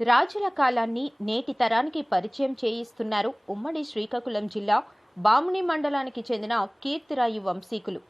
రాజుల కాలాన్ని నేటి తరానికి పరిచయం చేయిస్తున్నారు ఉమ్మడి శ్రీకాకుళం జిల్లా బాముని మండలానికి చెందిన కీర్తిరాయి వంశీకులు.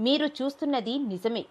మీరు చూస్తున్నది నిజమే.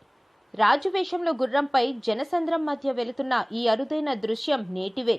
రాజు వేషంలో గుర్రంపై జనసంద్రం మధ్య వెళుతున్న ఈ అరుదైన దృశ్యం నేటివే.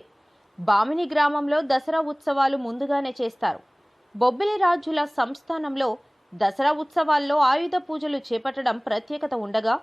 బామిని గ్రామంలో దసరా ఉత్సవాలు ముందుగానే చేస్తారు. బొబ్బిలి రాజుల సంస్థానంలో దసరా ఉత్సవాల్లో ఆయుధ పూజలు చేపట్టడం ప్రత్యేకత ఉండగా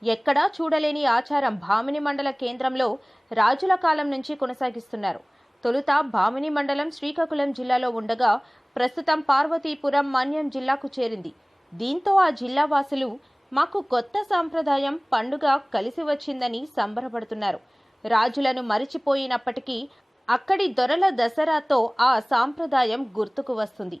ఎక్కడా చూడలేని ఆచారం భామిని మండల కేంద్రంలో రాజుల కాలం నుంచి కొనసాగిస్తున్నారు. తొలుత భామిని మండలం శ్రీకాకుళం జిల్లాలో ఉండగా ప్రస్తుతం పార్వతీపురం మన్యం జిల్లాకు చేరింది. దీంతో ఆ జిల్లా వాసులు మాకు కొత్త సాంప్రదాయం పండుగ కలిసి వచ్చిందని సంబరపడుతున్నారు. రాజులను మరిచిపోయినప్పటికీ అక్కడి దొరల దసరాతో ఆ సాంప్రదాయం గుర్తుకు వస్తుంది.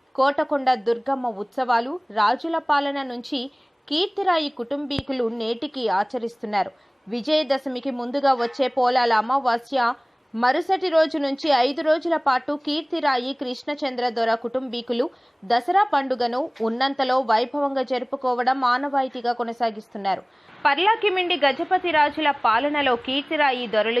కోటకొండ దుర్గమ్మ ఉత్సవాలు రాజుల పాలన నుంచి కీర్తిరాయి కుటుంబీకులు నేటికి ఆచరిస్తున్నారు. విజయదశమికి ముందుగా వచ్చే పోలాల అమావాస్య మరుసటి రోజు నుంచి ఐదు రోజుల పాటు కీర్తిరాయి కృష్ణచంద్ర దొర కుటుంబీకులు దసరా పండుగను ఉన్నంతలో వైభవంగా జరుపుకోవడం ఆనవాయితీగా కొనసాగిస్తున్నారు. పర్లాకిమిండి గజపతి రాజుల పాలనలో కీర్తిరాయి దొరలు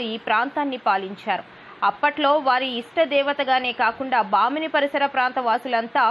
ఈ ప్రాంతాన్ని పాలించారు. అప్పట్లో వారి ఇష్ట దేవతగానే కాకుండా బామిని పరిసర ప్రాంత వాసులంతా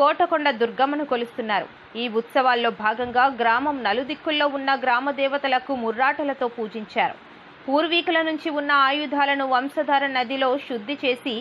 కోటకొండ దుర్గమ్మను కొలుస్తున్నారు. ఈ ఉత్సవాల్లో భాగంగా గ్రామం నలుదిక్కుల్లో ఉన్న గ్రామ దేవతలకు ముర్రాటలతో పూజించారు. పూర్వీకుల నుంచి ఉన్న ఆయుధాలను వంశధార నదిలో శుద్ధి చేసి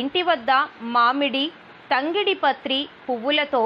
ఇంటి వద్ద మామిడి తంగిడి పత్రి పువ్వులతో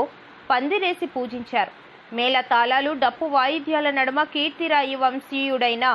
పందిరేసి పూజించారు. మేళ తాళాలు డప్పు వాయిద్యాల నడుమ కీర్తిరాయి వంశీయుడైన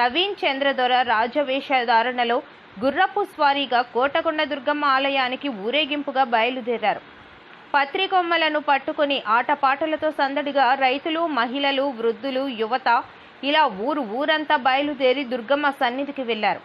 నవీన్ చంద్రదొర రాజవేషధారణలో గుర్రపు స్వారీగా కోటకొండ దుర్గమ్మ ఆలయానికి ఊరేగింపుగా బయలుదేరారు. పత్రికొమ్మలను పట్టుకుని ఆటపాటలతో సందడిగా రైతులు మహిళలు వృద్ధులు యువత ఇలా ఊరు ఊరంతా బయలుదేరి దుర్గమ్మ సన్నిధికి వెళ్ళారు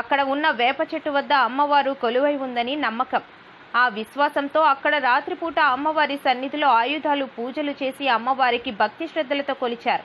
అక్కడ ఉన్న వేప చెట్టు వద్ద అమ్మవారు కొలువై ఉందని నమ్మకం. ఆ విశ్వాసంతో అక్కడ రాత్రిపూట అమ్మవారి సన్నిధిలో ఆయుధాలు పూజలు చేసి అమ్మవారికి భక్తి శ్రద్ధలతో కొలిచారు.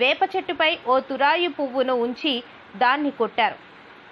వేప చెట్టుపై ఓ తురాయి పువ్వును ఉంచి దాన్ని కొట్టారు.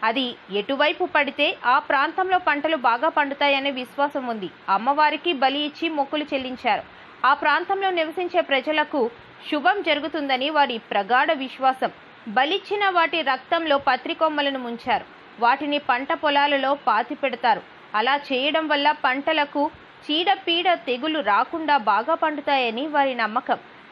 అది ఎటువైపు పడితే ఆ ప్రాంతంలో పంటలు బాగా పండుతాయనే విశ్వాసం ఉంది. అమ్మవారికి బలి ఇచ్చి మొక్కులు చెల్లించారు. ఆ ప్రాంతంలో నివసించే ప్రజలకు శుభం జరుగుతుందని వారి ప్రగాఢ విశ్వాసం. బలిచ్చిన వాటి రక్తంలో పత్రికొమ్మలను ముంచారు. వాటిని పంట పొలాలలో పాతి పెడతారు. అలా చేయడం వల్ల పంటలకు చీడపీడ తెగులు రాకుండా బాగా పండుతాయని వారి నమ్మకం.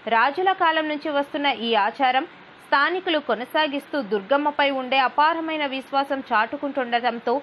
రాజుల కాలం నుంచి వస్తున్న ఈ ఆచారం స్థానికులు కొనసాగిస్తూ దుర్గమ్మపై ఉండే అపారమైన విశ్వాసం చాటుకుంటుండటంతో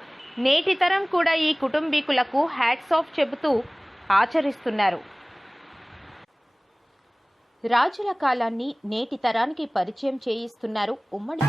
నేటి తరం కూడా ఈ కుటుంబీకులకు హ్యాట్స్ ఆఫ్ చెబుతూ ఆచరిస్తున్నారు. రాజుల కాలాన్ని నేటి తరానికి పరిచయం చేయిస్తున్నారు ఉమ్మడి